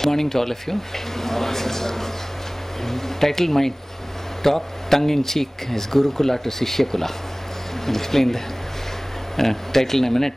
Good morning to all of you. Title my talk tongue in cheek is Gurukula to Sishyakula. I'll explain the uh, title in a minute.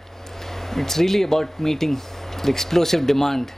It's really about meeting the explosive demand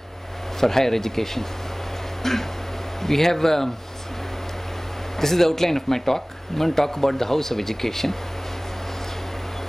for higher education. We have, um, this is the outline of my talk. I'm going to talk about the House of Education.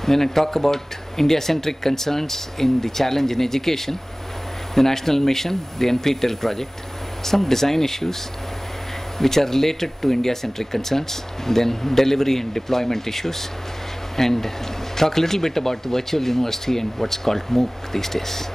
Then I talk about India centric concerns in the challenge in education, the national mission, the NPTEL project, some design issues which are related to India centric concerns, then delivery and deployment issues, and talk a little bit about the virtual university and what's called MOOC these days.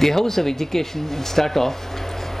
The House of Education, will start off,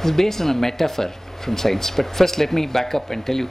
is based on a metaphor from science. But first, let me back up and tell you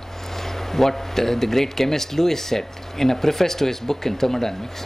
what uh, the great chemist Lewis said in a preface to his book in thermodynamics.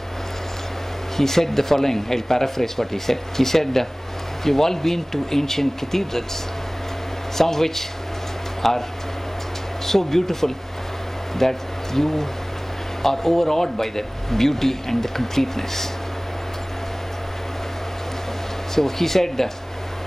He said the following I'll paraphrase what he said. He said, You've all been to ancient cathedrals, some of which are so beautiful that you are overawed by the beauty and the completeness. So he said,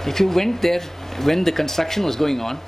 if you went there when the construction was going on,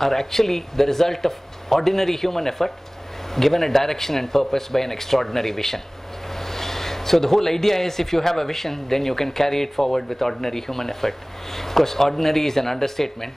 are actually the result of ordinary human effort given a direction and purpose by an extraordinary vision. So the whole idea is if you have a vision, then you can carry it forward with ordinary human effort. Of course, ordinary is an understatement.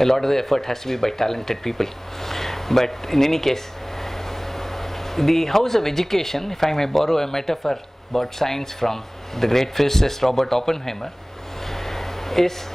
A lot of the effort has to be by talented people. But in any case, the house of education, if I may borrow a metaphor about science from the great physicist Robert Oppenheimer, is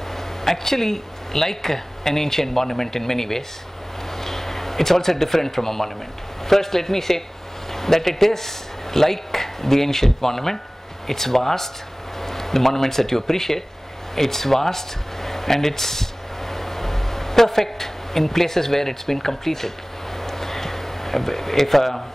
actually like an ancient monument in many ways. It's also different from a monument. First, let me say that it is like the ancient monument, it's vast, the monuments that you appreciate, it's vast and it's perfect in places where it's been completed. If uh,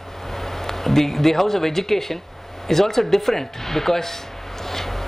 the, the house of education is also different because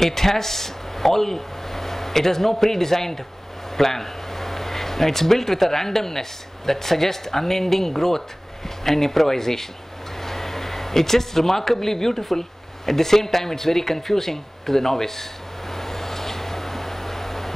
it has all, it has no pre-designed plan. Now it's built with a randomness that suggests unending growth and improvisation. It's just remarkably beautiful. At the same time, it's very confusing to the novice.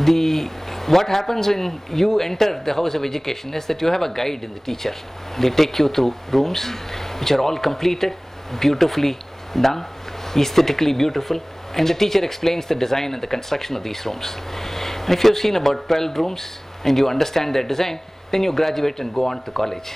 The what happens when you enter the house of education is that you have a guide in the teacher. They take you through rooms which are all completed, beautifully done, aesthetically beautiful, and the teacher explains the design and the construction of these rooms. And if you've seen about 12 rooms and you understand their design, then you graduate and go on to college.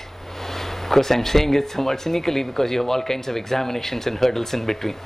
Of course, I'm saying it somewhat cynically because you have all kinds of examinations and hurdles in between.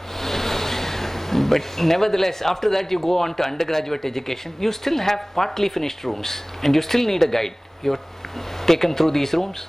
But nevertheless, after that, you go on to undergraduate education. You still have partly finished rooms and you still need a guide. You're taken through these rooms,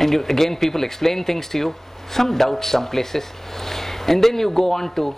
and you, again, people explain things to you, some doubts, some places, and then you go on to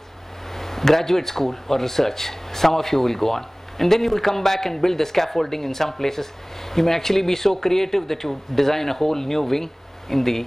graduate school or research. Some of you will go on. And then you will come back and build the scaffolding in some places. You may actually be so creative that you design a whole new wing in the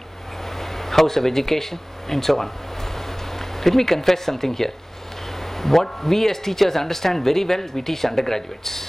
house of education and so on. Let me confess something here. What we as teachers understand very well, we teach undergraduates.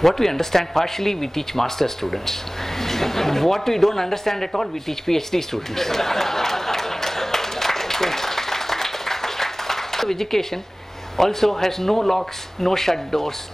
What we understand partially, we teach master students. what we don't understand at all, we teach PhD students. so, education also has no locks, no shut doors.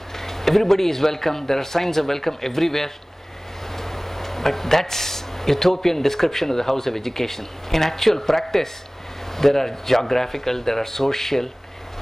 Everybody is welcome. There are signs of welcome everywhere. But that's utopian description of the house of education. In actual practice, there are geographical, there are social,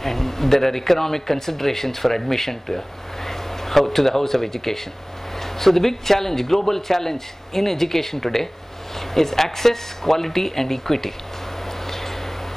and there are economic considerations for admission to, to the house of education. So the big challenge, global challenge in education today is access, quality and equity.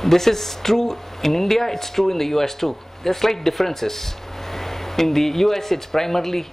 This is true in India, it's true in the US too. There are slight differences. In the US, it's primarily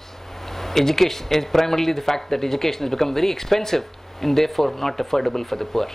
education, is primarily the fact that education has become very expensive and therefore not affordable for the poor.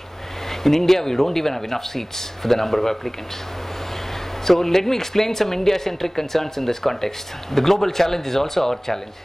In India, we don't even have enough seats for the number of applicants. So let me explain some India-centric concerns in this context. The global challenge is also our challenge.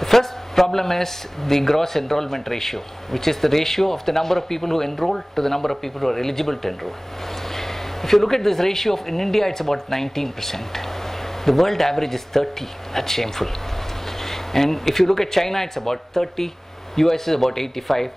The first problem is the gross enrollment ratio, which is the ratio of the number of people who enroll to the number of people who are eligible to enroll. If you look at this ratio of, in India, it's about 19%. The world average is 30. That's shameful. And if you look at China, it's about 30. US is about 85.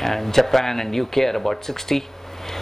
And Japan and UK are about 60.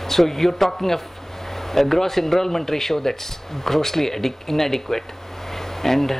So you're talking of a gross enrollment ratio that's grossly inadequate. And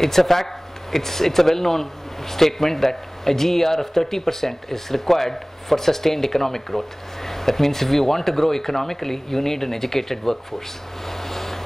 it's a fact, it's, it's a well known statement that a GER of 30% is required for sustained economic growth. That means if you want to grow economically, you need an educated workforce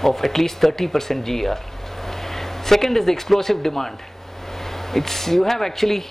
of at least 30% GER. Second is the explosive demand. It's you have actually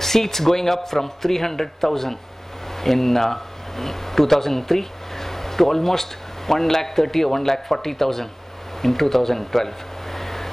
seats going up from 300,000 in uh, 2003 to almost 1 lakh 30 or 1 lakh 40,000 in 2012.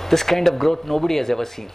This kind of growth nobody has ever seen.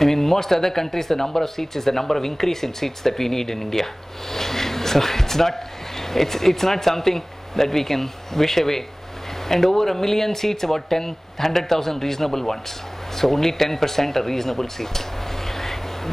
I mean, most other countries, the number of seats is the number of increase in seats that we need in India. So it's not, it's, it's not something that we can wish away. And over a million seats, about 10, 100,000 reasonable ones. So only 10% are reasonable seats.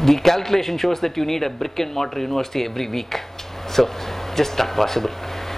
The calculation shows that you need a brick and mortar university every week. So just not possible.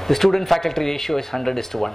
The student faculty ratio is 100 is to 1.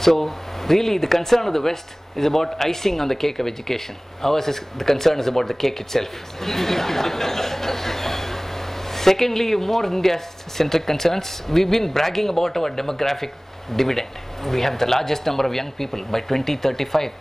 So really the concern of the West is about icing on the cake of education. Ours is the concern is about the cake itself. Secondly, more India centric concerns. We've been bragging about our demographic dividend. We have the largest number of young people. By 2035,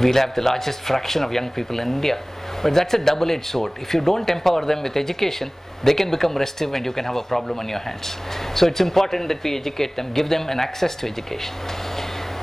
we'll have the largest fraction of young people in India. But that's a double edged sword. If you don't empower them with education, they can become restive and you can have a problem on your hands. So it's important that we educate them, give them an access to education.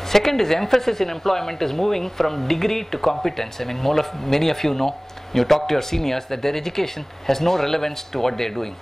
Second is emphasis in employment is moving from degree to competence. I mean, of, many of you know, you talk to your seniors that their education has no relevance to what they're doing.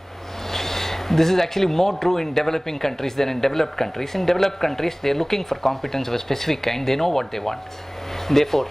This is actually more true in developing countries than in developed countries. In developed countries, they're looking for competence of a specific kind, they know what they want. Therefore,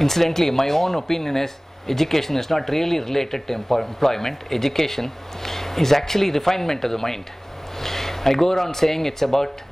incidentally, my own opinion is education is not really related to employment. Education is actually refinement of the mind. I go around saying it's about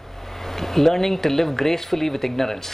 learning to live gracefully with ignorance.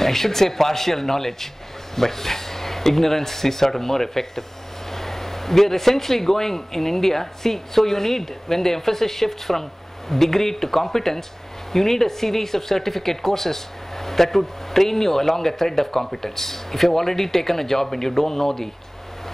I should say partial knowledge, but ignorance is sort of more effective. We are essentially going in India, see, so you need, when the emphasis shifts from degree to competence, you need a series of certificate courses that would train you along a thread of competence. If you've already taken a job and you don't know the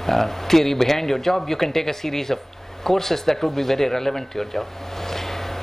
uh, theory behind your job, you can take a series of courses that would be very relevant to your job.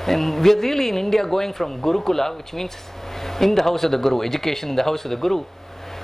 And we are really in India going from Gurukula, which means in the house of the Guru, education in the house of the Guru,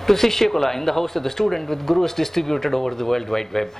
to Sishyakula, in the house of the student, with Gurus distributed over the World Wide Web.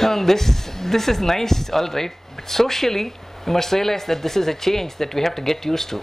this, this is nice, all right, but socially, you must realize that this is a change that we have to get used to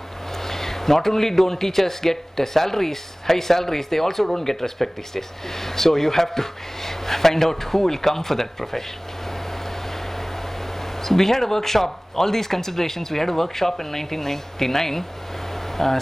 not only don't teachers get salaries, high salaries, they also don't get respect these days. So you have to find out who will come for that profession. So we had a workshop, all these considerations, we had a workshop in 1999. Uh,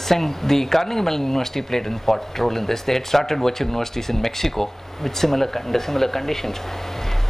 the Carnegie Mellon University played an important role in this. They had started virtual universities in Mexico with similar, under similar conditions.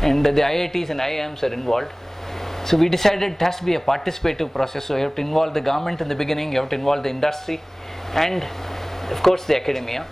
And the IITs and IIMs are involved. So we decided it has to be a participative process. So you have to involve the government in the beginning, you have to involve the industry, and of course the academia.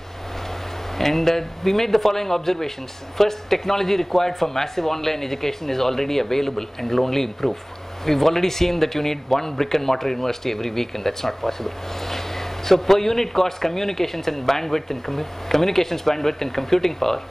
And uh, we made the following observations. First, technology required for massive online education is already available and will only improve. We've already seen that you need one brick and mortar university every week, and that's not possible. So per unit cost, communications and bandwidth and com communications bandwidth and computing power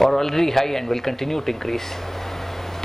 are already high and will continue to increase.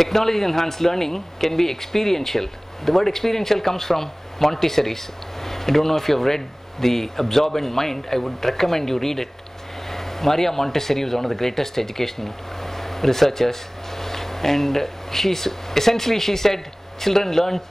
Technology enhanced learning can be experiential. The word experiential comes from Montessori's. I don't know if you've read The Absorbent Mind, I would recommend you read it. Maria Montessori was one of the greatest educational researchers. And she's essentially she said children learn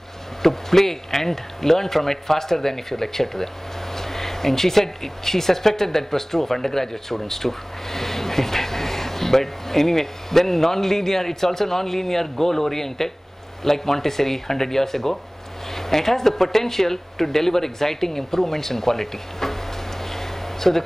to play and learn from it faster than if you lecture to them. And she said she suspected that was true of undergraduate students too. but anyway then non-linear it's also non-linear goal oriented like montessori 100 years ago. And it has the potential to deliver exciting improvements in quality. So the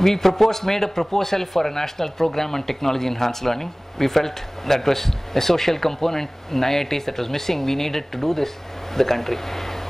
we proposed made a proposal for a national program on technology enhanced learning. We felt that was a social component in IITs that was missing. We needed to do this the country.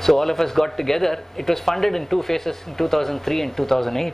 So all of us got together. It was funded in two phases in 2003 and 2008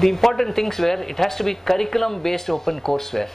the important things were it has to be curriculum based open courseware.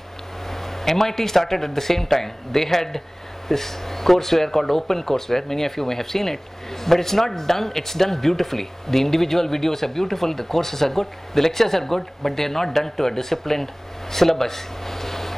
MIT started at the same time. They had this courseware called open courseware. Many of you may have seen it, but it's not done. It's done beautifully. The individual videos are beautiful. The courses are good. The lectures are good, but they are not done to a disciplined syllabus.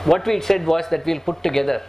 What we said was that we'll put together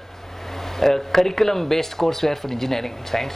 a curriculum based courseware for engineering and science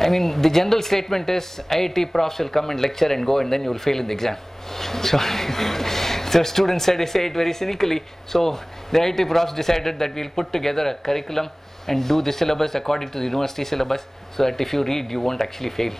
I mean, the general statement is IIT profs will come and lecture and go, and then you will fail in the exam. So, so students said, I say it very cynically. So the IIT profs decided that we'll put together a curriculum and do the syllabus according to the university syllabus, so that if you read, you won't actually fail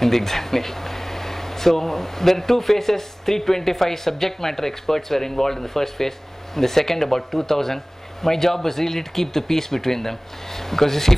in the examination. So there are two phases. 325 subject matter experts were involved in the first phase. In the second, about 2,000 my job was really to keep the peace between them. Because you see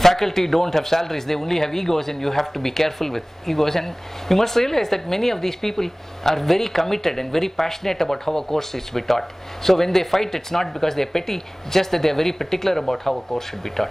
faculty don't have salaries they only have egos and you have to be careful with egos. And you must realize that many of these people are very committed and very passionate about how a course is to be taught. So when they fight it's not because they're petty just that they're very particular about how a course should be taught.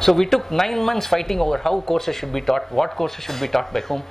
So we took nine months fighting over how courses should be taught what courses should be taught by whom.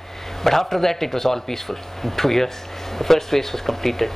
But after that it was all peaceful. In two years the first phase was completed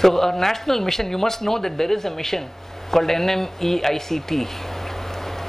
so our national mission, you must know that there is a mission called NMEICT.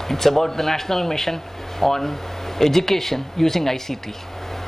It's about the national mission on education using ICT.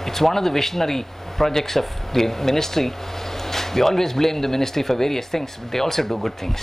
It's one of the visionary projects of the ministry. We always blame the ministry for various things, but they also do good things.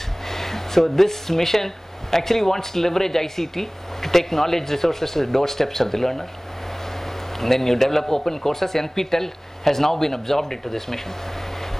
So this mission actually wants to leverage ICT to take knowledge resources to the doorsteps of the learner. And then you develop open courses. NPTEL has now been absorbed into this mission.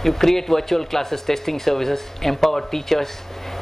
You create virtual classes, testing services, empower teachers,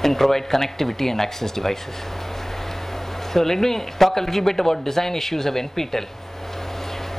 and provide connectivity and access devices. So let me talk a little bit about design issues of NPTEL.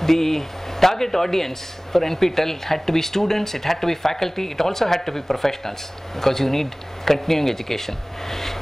The target audience for NPTEL had to be students, it had to be faculty, it also had to be professionals because you need continuing education.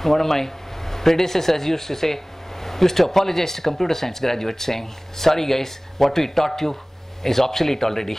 One of my predecessors used to say, used to apologize to computer science graduates saying, sorry guys, what we taught you is obsolete already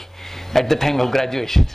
at the time of graduation.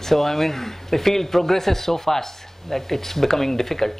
So I mean, the field progresses so fast that it's becoming difficult.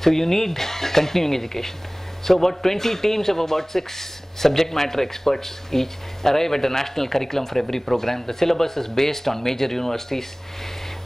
So you need continuing education. So about 20 teams of about six subject matter experts each arrive at a national curriculum for every program. The syllabus is based on major universities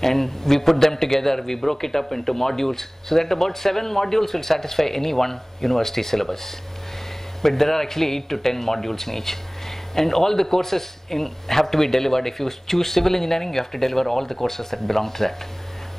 and we put them together, we broke it up into modules so that about seven modules will satisfy any one university syllabus. But there are actually eight to ten modules in each and all the courses in have to be delivered. If you choose civil engineering you have to deliver all the courses that belong to that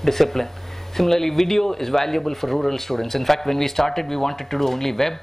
discipline. Similarly video is valuable for rural students. In fact when we started we wanted to do only web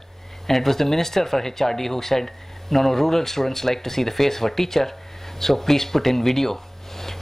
and it was the minister for HRD who said no no rural students like to see the face of a teacher so please put in video.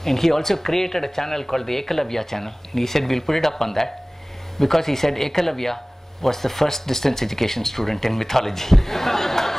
And he also created a channel called the Ekalavya channel. And he said we'll put it up on that because he said Ekalavya was the first distance education student in mythology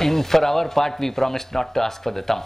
and for our part we promised not to ask for the thumb.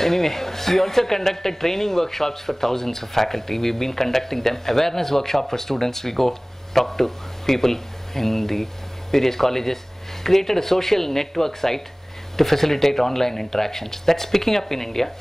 Anyway we also conducted training workshops for thousands of faculty. We've been conducting them. Awareness workshop for students. We go talk to people in the various colleges. Created a social network site to facilitate online interactions. That's picking up in india.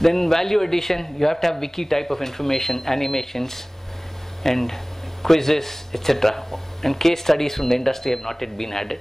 Then value addition you have to have wiki type of information animations and quizzes etc and case studies from the industry have not yet been added.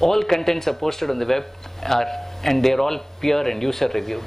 All contents are posted on the web are, and they're all peer and user reviewed.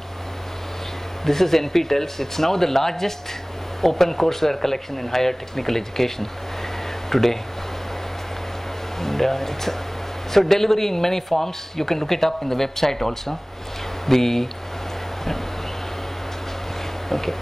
This is NPTEL's. It's now the largest open courseware collection in higher technical education today. And, uh, so delivery in many forms. You can look it up in the website also. The okay,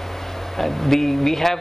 uh, the we have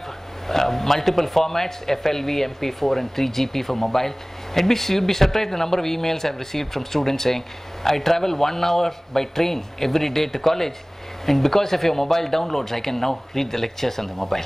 uh, multiple formats FLV, MP4 and 3GP for mobile. And you'd be surprised the number of emails I've received from students saying, I travel one hour by train every day to college and because of your mobile downloads I can now read the lectures on the mobile.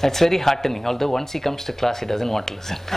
That's very heartening although once he comes to class he doesn't want to listen.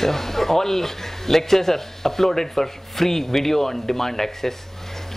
so all lectures are uploaded for free video on demand access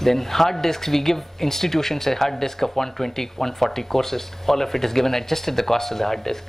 then hard disks, we give institutions a hard disk of 120, 140 courses. All of it is given at just at the cost of the hard disk.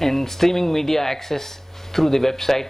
And streaming media access through the website,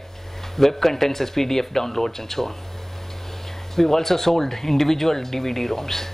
web contents as PDF downloads and so on. We've also sold individual DVD ROMs.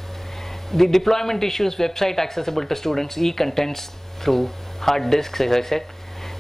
The deployment issues, website accessible to students, e-contents through hard disks as I said.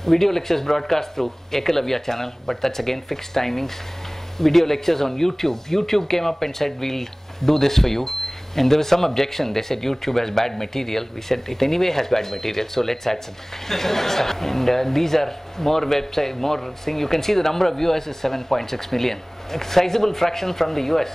Video lectures broadcast through Ekalavya channel, but that's again fixed timings. Video lectures on YouTube. YouTube came up and said we'll do this for you. And there was some objection. They said YouTube has bad material. We said it anyway has bad material, so let's add some. and uh, these are more website, more thing. You can see the number of viewers is 7.6 million. A sizable fraction from the US.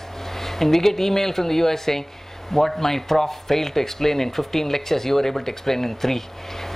And we get email from the US saying, what my prof failed to explain in 15 lectures, you were able to explain in three.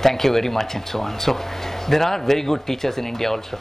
Thank you very much, and so on. So, there are very good teachers in India also.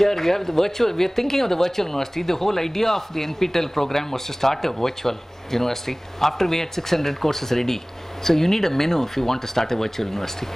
Here you have the virtual, we are thinking of the virtual university. The whole idea of the NPTEL program was to start a virtual university after we had 600 courses ready. So, you need a menu if you want to start a virtual university.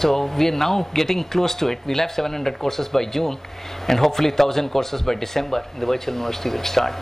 So we are now getting close to it. We'll have 700 courses by June and hopefully 1000 courses by December. The virtual university will start.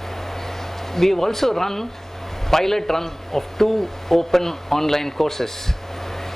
We have also run pilot run of two open online courses.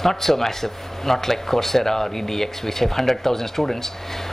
Not so massive, not like Coursera or EDX which have 100,000 students,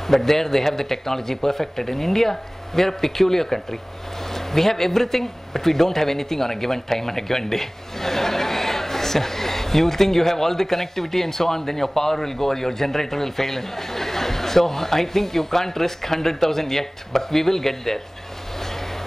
but there they have the technology perfected. In India, we are a peculiar country. We have everything, but we don't have anything on a given time and a given day. so, you think you have all the connectivity and so on, then your power will go, your generator will fail. so I think you can't risk 100,000 yet, but we will get there.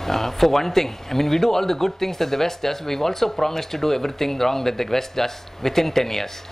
Uh, for one thing, I mean, we do all the good things that the West does. We've also promised to do everything wrong that the West does within 10 years.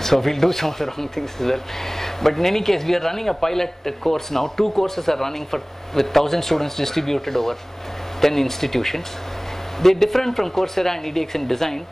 So we'll do some of the wrong things as well. But in any case, we are running a pilot course now. Two courses are running for with 1,000 students distributed over 10 institutions. They're different from Coursera and EDX in design.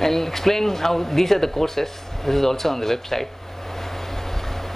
I'll explain how these are the courses. This is also on the website.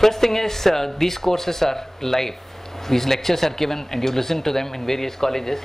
First thing is uh, these courses are live. These lectures are given and you listen to them in various colleges.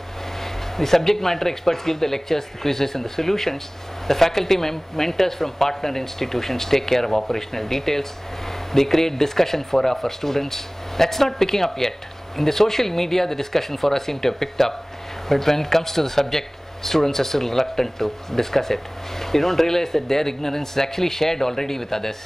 The subject matter experts give the lectures, the quizzes and the solutions. The faculty mem- mentors from partner institutions take care of operational details. They create discussion fora for students. That's not picking up yet. In the social media, the discussion fora seem to have picked up. But when it comes to the subject, students are still reluctant to discuss it. They don't realize that their ignorance is actually shared already with others,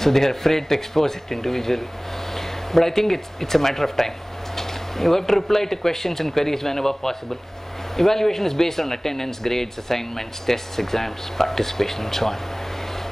so they are afraid to expose it individually. But I think it's, it's a matter of time. You have to reply to questions and queries whenever possible. Evaluation is based on attendance, grades, assignments, tests, exams, participation, and so on.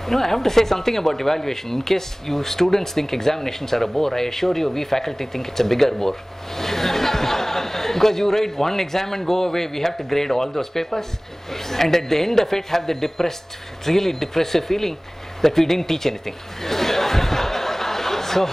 You know, I have to say something about evaluation. In case you students think examinations are a bore, I assure you, we faculty think it's a bigger bore. because you write one exam and go away, we have to grade all those papers. And at the end of it, have the depressed, really depressive feeling that we didn't teach anything. so,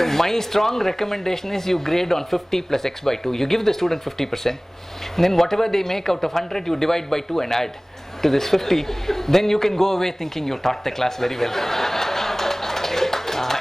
so my strong recommendation is you grade on 50 plus x by 2. You give the student 50%. Then whatever they make out of 100, you divide by 2 and add to this 50, then you can go away thinking you taught the class very well. Uh,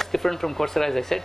it's different from Coursera, as I said.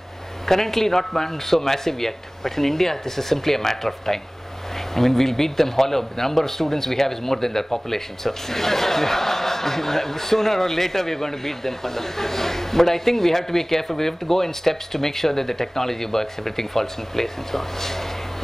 Currently, not so massive yet, but in India, this is simply a matter of time. I mean, we'll beat them hollow. The number of students we have is more than their population. So, sooner or later, we're going to beat them hollow. But I think we have to be careful. We have to go in steps to make sure that the technology works, everything falls in place, and so on.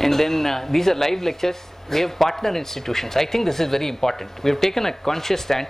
And then uh, these are live lectures. We have partner institutions. I think this is very important. We have taken a conscious stand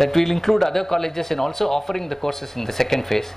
that we'll include other colleges in also offering the courses in the second phase.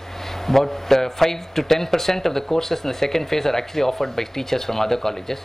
About uh, 5 to 10 percent of the courses in the second phase are actually offered by teachers from other colleges.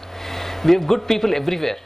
We have good people everywhere.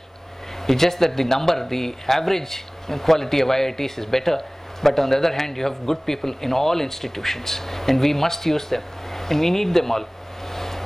It's just that the number, the average quality of IITs is better, but on the other hand, you have good people in all institutions, and we must use them, and we need them all.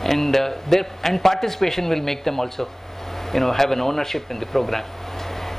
And uh, their and participation will make them also, you know, have an ownership in the program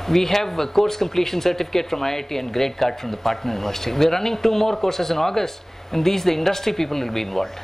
we have a course completion certificate from IIT and grade card from the partner university. We are running two more courses in August, and these the industry people will be involved.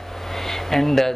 And uh,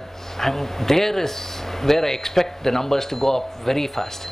there is where I expect the numbers to go up very fast,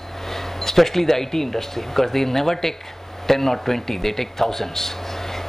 especially the IT industry, because they never take 10 or 20, they take thousands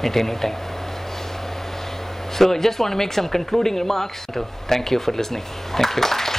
at any time. So I just want to make some concluding remarks. Thank you for listening. Thank you.